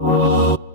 Oh.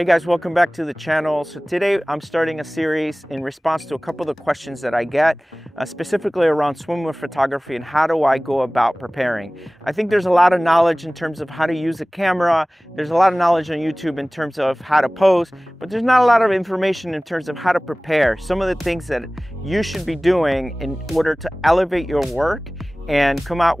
Hey guys, welcome back to the channel. So today I'm starting a series in response to a couple of the questions that I get, uh, specifically around swimwear photography and how do I go about preparing. I think there's a lot of knowledge in terms of how to use a camera. There's a lot of knowledge on YouTube in terms of how to pose, but there's not a lot of information in terms of how to prepare. Some of the things that you should be doing in order to elevate your work and come out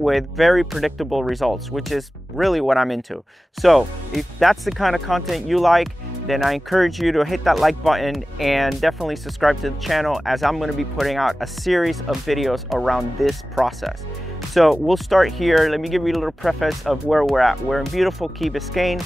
with very predictable results, which is really what I'm into. So if that's the kind of content you like, then I encourage you to hit that like button and definitely subscribe to the channel as I'm gonna be putting out a series of videos around this process. So we'll start here. Let me give you a little preface of where we're at. We're in beautiful Key Biscayne.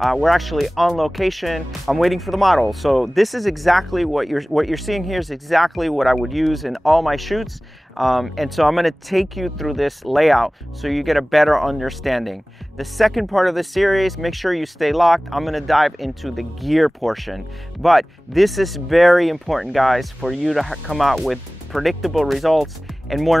Uh, we're actually on location. I'm waiting for the model. So this is exactly what you're, what you're seeing here is exactly what I would use in all my shoots. Um, and so I'm gonna take you through this layout so you get a better understanding. The second part of the series, make sure you stay locked. I'm gonna dive into the gear portion. But this is very important, guys, for you to come out with predictable results and more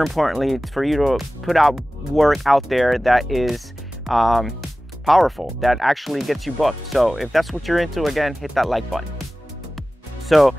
importantly, for you to put out work out there that is um, powerful, that actually gets you booked. So if that's what you're into, again, hit that like button. So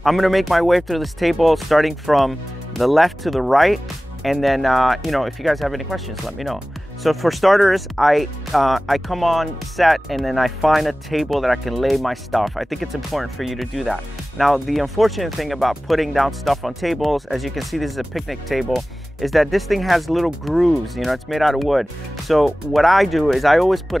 I'm gonna make my way through this table starting from the left to the right. And then, uh, you know, if you guys have any questions, let me know. So for starters, I, uh, I come on set and then I find a table that I can lay my stuff. I think it's important for you to do that. Now, the unfortunate thing about putting down stuff on tables, as you can see, this is a picnic table, is that this thing has little grooves, you know, it's made out of wood. So what I do is I always put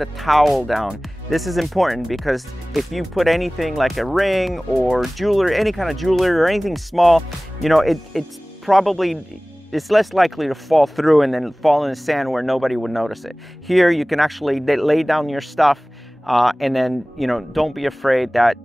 a towel down. This is important because if you put anything like a ring or jewelry, any kind of jewelry or anything small, you know, it, it's probably it's less likely to fall through and then fall in the sand where nobody would notice it. Here you can actually lay down your stuff uh, and then you know don't be afraid that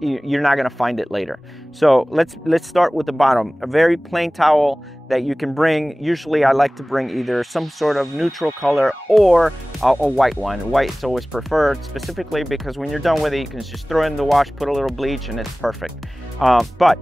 you're not going to find it later. So let's let's start with the bottom. A very plain towel that you can bring. Usually I like to bring either some sort of neutral color or a, a white one. White is always preferred specifically because when you're done with it you can just throw in the wash, put a little bleach and it's perfect. Uh, but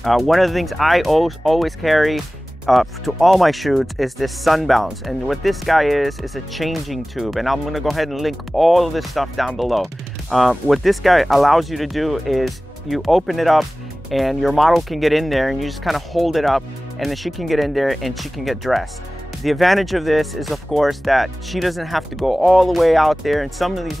uh, one of the things I always, always carry uh, to all my shoots is this Sunbounce. And what this guy is, is a changing tube. And I'm gonna go ahead and link all of this stuff down below. Um, what this guy allows you to do is you open it up and your model can get in there and you just kind of hold it up and then she can get in there and she can get dressed. The advantage of this is of course that she doesn't have to go all the way out there. In some of these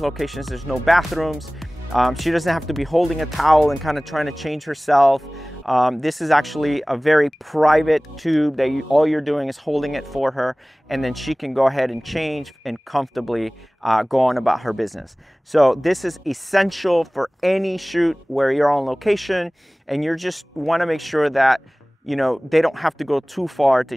locations, there's no bathrooms. Um, she doesn't have to be holding a towel and kind of trying to change herself. Um, this is actually a very private tube that you, all you're doing is holding it for her and then she can go ahead and change and comfortably uh, go on about her business. So this is essential for any shoot where you're on location and you just wanna make sure that you know, they don't have to go too far to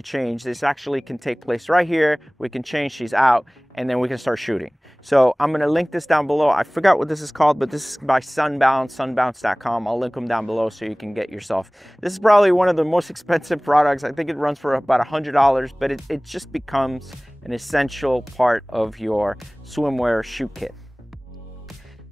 change. This actually can take place right here. We can change, she's out, and then we can start shooting. So I'm gonna link this down below. I forgot what this is called, but this is by Sunbounce, sunbounce.com. I'll link them down below so you can get yourself. This is probably one of the most expensive products. I think it runs for about $100, but it, it just becomes an essential part of your swimwear shoot kit.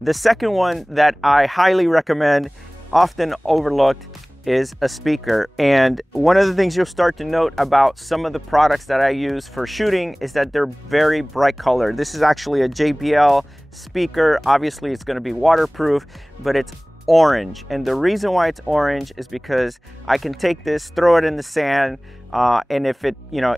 The second one that I highly recommend, often overlooked, is a speaker. And one of the things you'll start to note about some of the products that I use for shooting is that they're very bright colored. This is actually a JBL speaker. Obviously it's gonna be waterproof, but it's orange. And the reason why it's orange is because I can take this, throw it in the sand, uh, and if it, you know,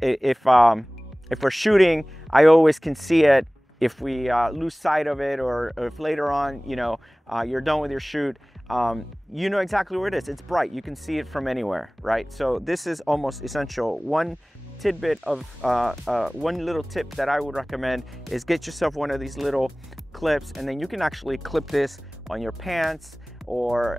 if, um, if we're shooting, I always can see it if we uh, lose sight of it or, or if later on, you know, uh, you're done with your shoot, um, you know exactly where it is. It's bright, you can see it from anywhere, right? So this is almost essential. One tidbit of, uh, uh, one little tip that I would recommend is get yourself one of these little clips and then you can actually clip this on your pants or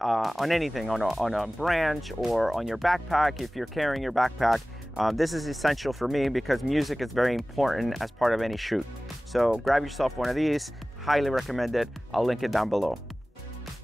uh, on anything, on a, on a branch or on your backpack if you're carrying your backpack. Um, this is essential for me because music is very important as part of any shoot. So grab yourself one of these, highly recommend it. I'll link it down below.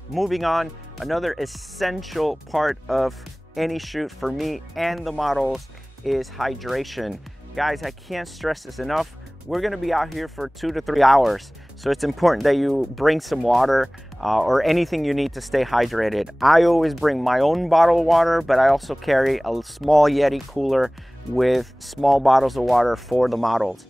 Moving on, another essential part of any shoot for me and the models is hydration. Guys, I can't stress this enough. we're gonna be out here for two to three hours. So it's important that you bring some water uh, or anything you need to stay hydrated. I always bring my own bottle of water, but I also carry a small Yeti cooler with small bottles of water for the models.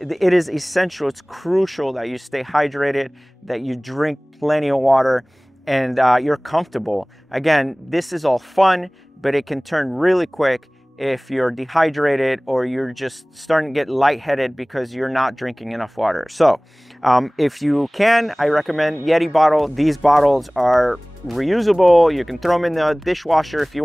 It is essential, it's crucial that you stay hydrated, that you drink plenty of water, and uh, you're comfortable. Again, this is all fun, but it can turn really quick if you're dehydrated or you're just starting to get lightheaded because you're not drinking enough water. So um, if you can, I recommend Yeti bottle. These bottles are reusable. You can throw them in the dishwasher if you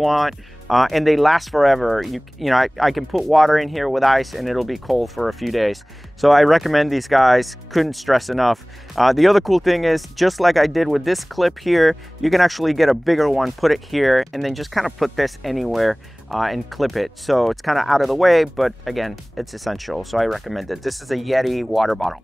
want, uh, and they last forever. You, you know, I, I, can put water in here with ice and it'll be cold for a few days. So I recommend these guys, couldn't stress enough. Uh, the other cool thing is, just like I did with this clip here, you can actually get a bigger one, put it here, and then just kind of put this anywhere uh, and clip it. So it's kind of out of the way, but again, it's essential. So I recommend it. This is a Yeti water bottle.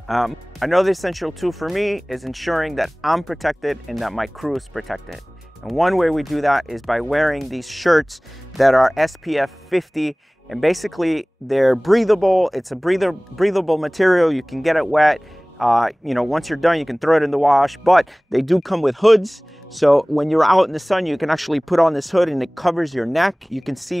Um, another essential tool for me is ensuring that I'm protected and that my crew is protected. And one way we do that is by wearing these shirts that are SPF 50 and basically they're breathable. It's a breather, breathable material. You can get it wet. Uh, you know, once you're done, you can throw it in the wash, but they do come with hoods. So when you're out in the sun, you can actually put on this hood and it covers your neck. You can see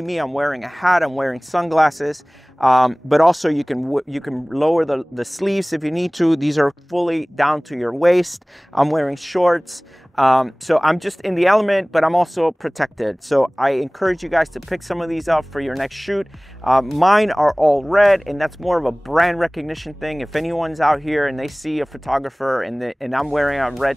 me, I'm wearing a hat, I'm wearing sunglasses, um, but also you can you can lower the, the sleeves if you need to. These are fully down to your waist. I'm wearing shorts. Um, so I'm just in the element, but I'm also protected. So I encourage you guys to pick some of these up for your next shoot. Uh, mine are all red and that's more of a brand recognition thing. If anyone's out here and they see a photographer and, the, and I'm wearing a red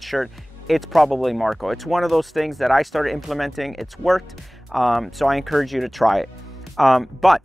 shirt, it's probably Marco. It's one of those things that I started implementing. It's worked. Um, so I encourage you to try it. Um, but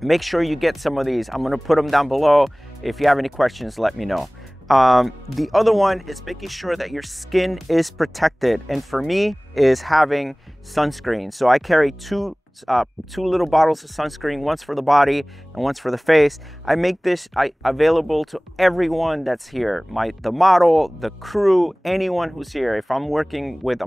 make sure you get some of these. I'm gonna put them down below. If you have any questions, let me know. Um, the other one is making sure that your skin is protected. And for me is having sunscreen. So I carry two uh, two little bottles of sunscreen, once for the body and once for the face. I make this I, available to everyone that's here. My The model, the crew, anyone who's here. If I'm working with a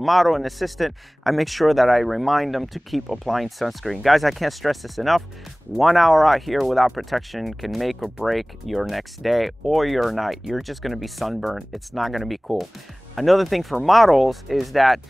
model, an assistant, I make sure that I remind them to keep applying sunscreen. Guys, I can't stress this enough. One hour out here without protection can make or break your next day or your night. You're just gonna be sunburned. It's not gonna be cool. Another thing for models is that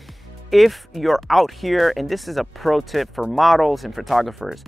if you're out here, and this is a pro tip for models and photographers,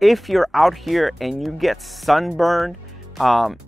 if you're out here and you get sunburned, um,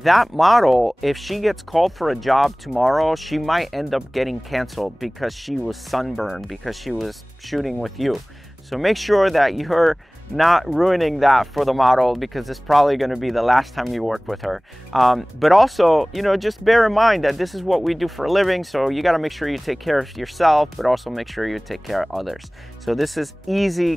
that model, if she gets called for a job tomorrow, she might end up getting canceled because she was sunburned, because she was shooting with you. So make sure that you're not ruining that for the model because it's probably going to be the last time you work with her. Um, but also, you know, just bear in mind that this is what we do for a living. So you got to make sure you take care of yourself, but also make sure you take care of others. So this is easy.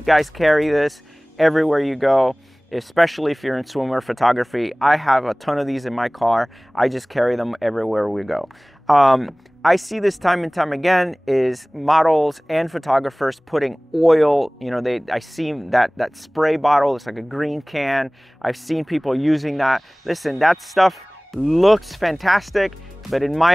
Guys, carry this everywhere you go especially if you're in swimwear photography. I have a ton of these in my car. I just carry them everywhere we go. Um, I see this time and time again is models and photographers putting oil, you know, they I see that that spray bottle, it's like a green can. I've seen people using that. Listen, that stuff looks fantastic, but in my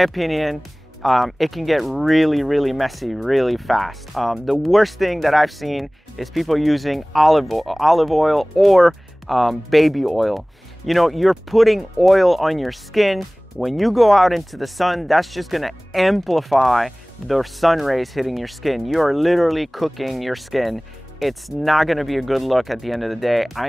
opinion, um, it can get really, really messy really fast. Um, the worst thing that I've seen is people using olive oil, olive oil or um, baby oil. You know, you're putting oil on your skin, when you go out into the sun, that's just gonna amplify the sun rays hitting your skin. You are literally cooking your skin. It's not gonna be a good look at the end of the day. I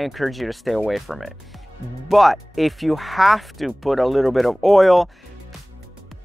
encourage you to stay away from it. But if you have to put a little bit of oil,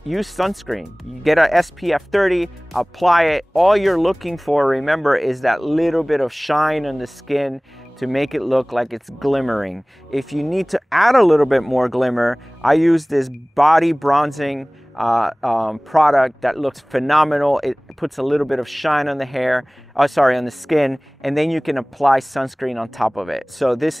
use sunscreen. You get a SPF 30, apply it. All you're looking for, remember, is that little bit of shine on the skin to make it look like it's glimmering. If you need to add a little bit more glimmer, I use this body bronzing uh, um, product that looks phenomenal. It puts a little bit of shine on the hair, uh, sorry, on the skin, and then you can apply sunscreen on top of it. So this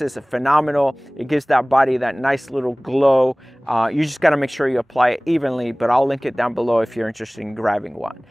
is a phenomenal. It gives that body that nice little glow. Uh, you just gotta make sure you apply it evenly, but I'll link it down below if you're interested in grabbing one.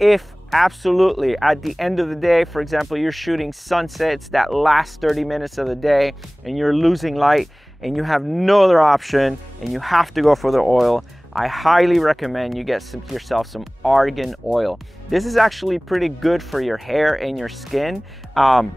If absolutely at the end of the day, for example, you're shooting sunsets that last 30 minutes of the day and you're losing light and you have no other option and you have to go for the oil, I highly recommend you get some, yourself some argan oil. This is actually pretty good for your hair and your skin. Um,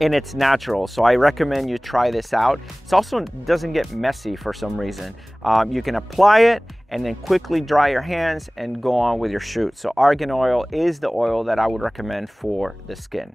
and it's natural. So I recommend you try this out. It also doesn't get messy for some reason. Um, you can apply it and then quickly dry your hands and go on with your shoot. So argan oil is the oil that I would recommend for the skin.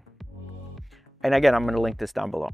And again, I'm gonna link this down below.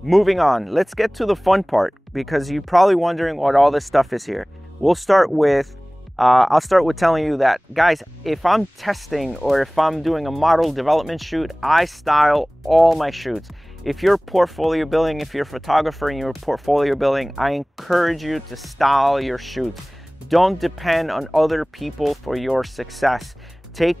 Moving on, let's get to the fun part because you're probably wondering what all this stuff is here. We'll start with uh, I'll start with telling you that, guys, if I'm testing or if I'm doing a model development shoot, I style all my shoots. If you're portfolio building, if you're a photographer and you're portfolio building, I encourage you to style your shoots. Don't depend on other people for your success. Take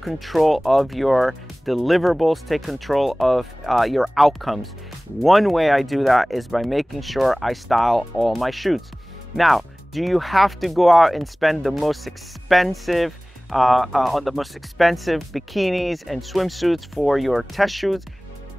control of your deliverables, take control of uh, your outcomes. One way I do that is by making sure I style all my shoots. Now, do you have to go out and spend the most expensive uh, uh, on the most expensive bikinis and swimsuits for your test shoots?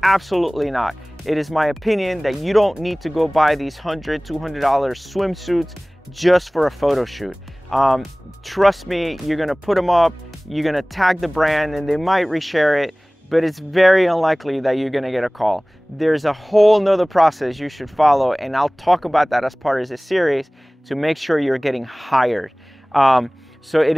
Absolutely not. It is my opinion that you don't need to go buy these $100, $200 swimsuits just for a photo shoot. Um, trust me, you're gonna put them up, you're gonna tag the brand and they might reshare it, but it's very unlikely that you're gonna get a call. There's a whole nother process you should follow and I'll talk about that as part of this series to make sure you're getting hired. Um, so it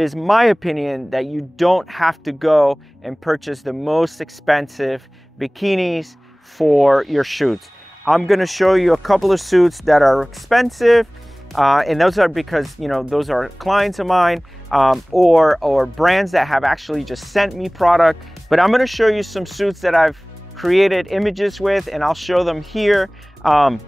is my opinion that you don't have to go and purchase the most expensive bikinis for your shoots. I'm gonna show you a couple of suits that are expensive uh, and those are because you know those are clients of mine um, or or brands that have actually just sent me product but I'm gonna show you some suits that I've created images with and I'll show them here um,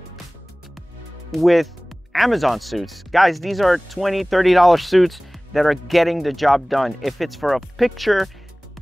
with Amazon suits. Guys, these are 20 $30 suits that are getting the job done. If it's for a picture,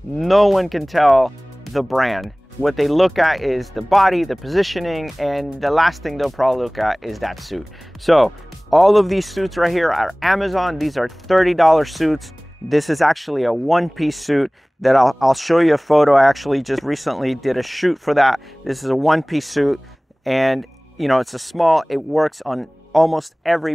no one can tell the brand. What they look at is the body, the positioning, and the last thing they'll probably look at is that suit. So all of these suits right here are Amazon. These are $30 suits. This is actually a one-piece suit that I'll, I'll show you a photo. I actually just recently did a shoot for that. This is a one-piece suit and you know, it's a small, it works on almost every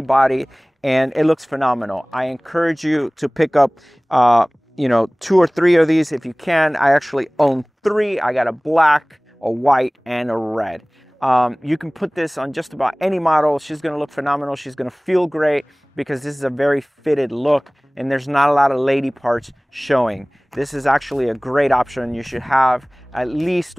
body and it looks phenomenal. I encourage you to pick up, uh, you know, two or three of these if you can. I actually own three. I got a black, a white, and a red. Um, you can put this on just about any model. She's gonna look phenomenal. She's gonna feel great because this is a very fitted look and there's not a lot of lady parts showing. This is actually a great option. You should have at least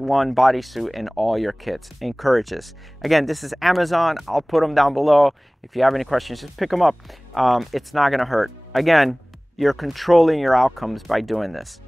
one bodysuit in all your kits. Encourages. Again, this is Amazon. I'll put them down below. If you have any questions, just pick them up. Um, it's not gonna hurt. Again, you're controlling your outcomes by doing this.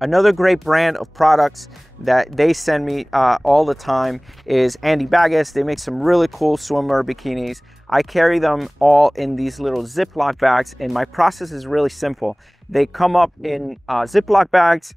Another great brand of products that they send me uh, all the time is Andi Bagus. They make some really cool swimwear bikinis. I carry them all in these little Ziploc bags and my process is really simple. They come up in uh, Ziploc bags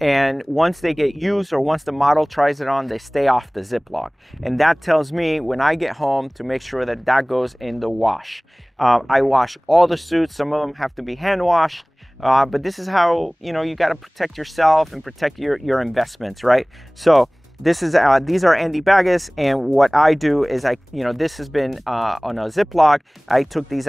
and once they get used or once the model tries it on, they stay off the Ziploc. And that tells me when I get home to make sure that that goes in the wash. Uh, I wash all the suits. Some of them have to be hand washed. Uh, but this is how, you know, you got to protect yourself and protect your, your investments, right? So this is, uh, these are Andi Bagus. And what I do is I, you know, this has been uh, on a Ziploc. I took these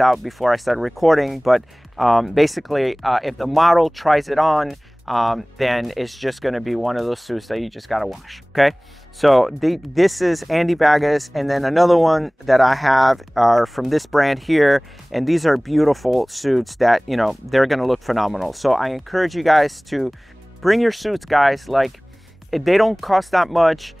out before I started recording, but um, basically uh, if the model tries it on, um, then it's just gonna be one of those suits that you just gotta wash, okay? So the, this is Andi Bagus, and then another one that I have are from this brand here, and these are beautiful suits that, you know, they're gonna look phenomenal. So I encourage you guys to bring your suits, guys. Like, they don't cost that much,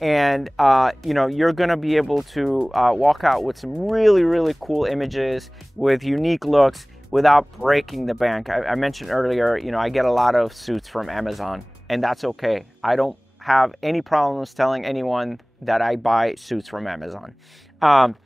and uh, you know you're gonna be able to uh, walk out with some really really cool images with unique looks without breaking the bank. I, I, mentioned earlier, you know, I get a lot of suits from Amazon and that's okay. I don't have any problems telling anyone that I buy suits from Amazon. Um,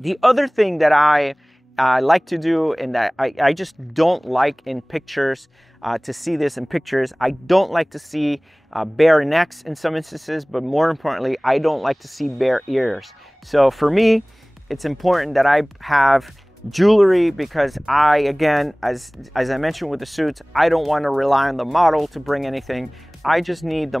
the other thing that I uh, like to do and that I, I just don't like in pictures, uh, to see this in pictures, I don't like to see uh, bare necks in some instances, but more importantly, I don't like to see bare ears. So for me, it's important that I have jewelry because I, again, as, as I mentioned with the suits, I don't want to rely on the model to bring anything. I just need the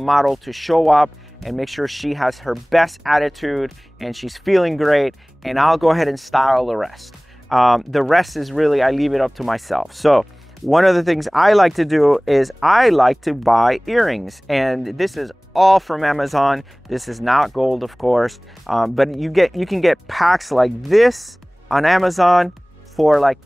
model to show up and make sure she has her best attitude and she's feeling great and I'll go ahead and style the rest. Um, the rest is really, I leave it up to myself. So one of the things I like to do is I like to buy earrings and this is all from Amazon. This is not gold, of course, um, but you get you can get packs like this on Amazon for like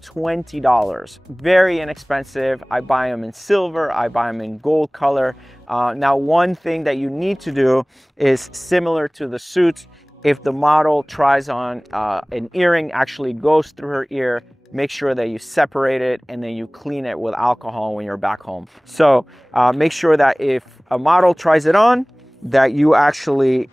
$20. Very inexpensive. I buy them in silver, I buy them in gold color. Uh, now, one thing that you need to do is similar to the suits, if the model tries on uh, an earring, actually goes through her ear, make sure that you separate it and then you clean it with alcohol when you're back home. So uh, make sure that if a model tries it on, that you actually,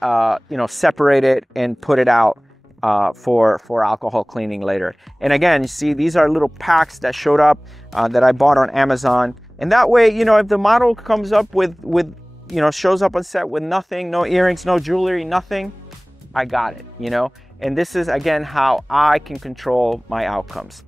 uh, you know, separate it and put it out uh, for, for alcohol cleaning later. And again, you see, these are little packs that showed up uh, that I bought on Amazon. And that way, you know, if the model comes up with, with, you know, shows up on set with nothing, no earrings, no jewelry, nothing, I got it, you know? And this is, again, how I can control my outcomes.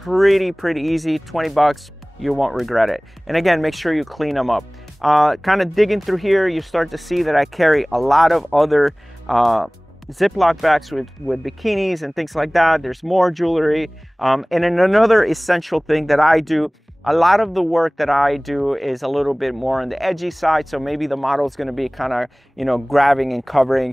Pretty, pretty easy, 20 bucks, you won't regret it. And again, make sure you clean them up. Uh, kind of digging through here, you start to see that I carry a lot of other uh, Ziploc bags with, with bikinis and things like that. There's more jewelry. Um, and then another essential thing that I do, a lot of the work that I do is a little bit more on the edgy side. So maybe the model is gonna be kind of, you know, grabbing and covering.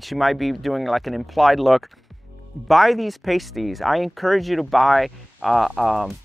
She might be doing like an implied look. Buy these pasties. I encourage you to buy uh, um,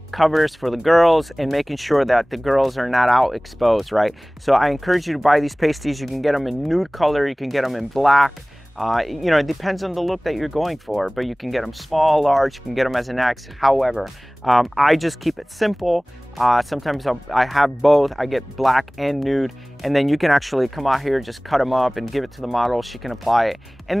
covers for the girls and making sure that the girls are not out exposed, right? So I encourage you to buy these pasties. You can get them in nude color, you can get them in black. Uh, you know, it depends on the look that you're going for, but you can get them small, large, you can get them as an X, however. Um, I just keep it simple. Uh, sometimes I'll, I have both. I get black and nude, and then you can actually come out here, just cut them up and give it to the model. She can apply it. And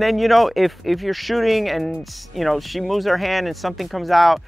then, you know, if, if you're shooting and, you know, she moves her hand and something comes out,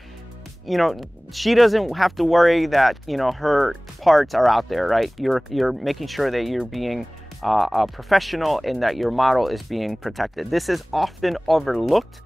you know, she doesn't have to worry that, you know, her parts are out there, right? You're, you're making sure that you're being uh, a professional and that your model is being protected. This is often overlooked,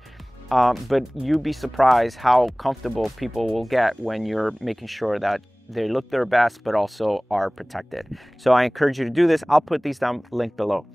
um, but you'd be surprised how comfortable people will get when you're making sure that they look their best, but also are protected. So I encourage you to do this. I'll put these down linked below.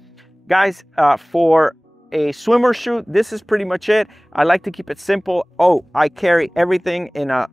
Guys, uh, for a swimmer shoot, this is pretty much it. I like to keep it simple. Oh, I carry everything in a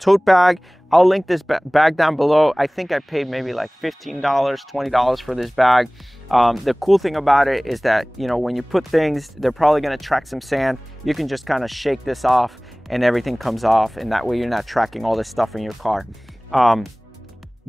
tote bag. I'll link this bag down below. I think I paid maybe like $15, $20 for this bag. Um, the cool thing about it is that, you know, when you put things, they're probably gonna track some sand. You can just kind of shake this off and everything comes off and that way you're not tracking all this stuff in your car. Um,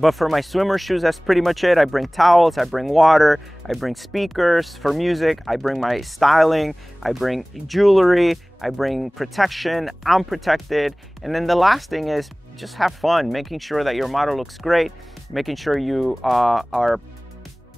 but for my swimmer shoes, that's pretty much it. I bring towels, I bring water, I bring speakers for music, I bring my styling, I bring jewelry, I bring protection, I'm protected. And then the last thing is just have fun, making sure that your model looks great, making sure you uh, are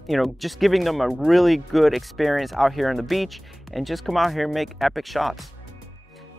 you know, just giving them a really good experience out here on the beach and just come out here and make epic shots.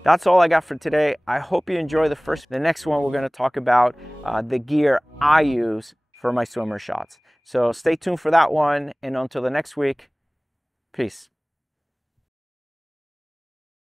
That's all I got for today. I hope you enjoy the first. The next one, we're gonna talk about uh, the gear I use for my swimmer shots. So stay tuned for that one. And until the next week, peace.